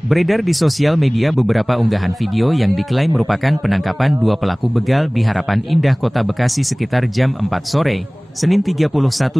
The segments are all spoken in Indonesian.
Beredar di sosial media beberapa unggahan video yang diklaim merupakan penangkapan dua pelaku begal di Harapan Indah Kota Bekasi sekitar jam 4 sore, Senin 31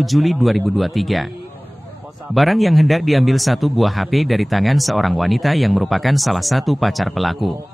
Juli 2023. Barang yang hendak diambil satu buah HP dari tangan seorang wanita yang merupakan salah satu pacar pelaku.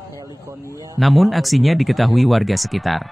Namun aksinya diketahui warga sekitar.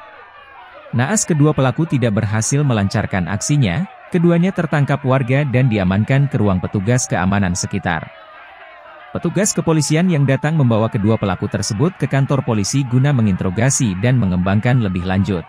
Naas kedua pelaku tidak berhasil melancarkan aksinya, keduanya tertangkap warga dan diamankan ke ruang petugas keamanan sekitar. Petugas kepolisian yang datang membawa kedua pelaku tersebut ke kantor polisi guna menginterogasi dan mengembangkan lebih lanjut.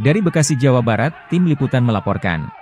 Dari Bekasi, Jawa Barat, tim liputan melaporkan.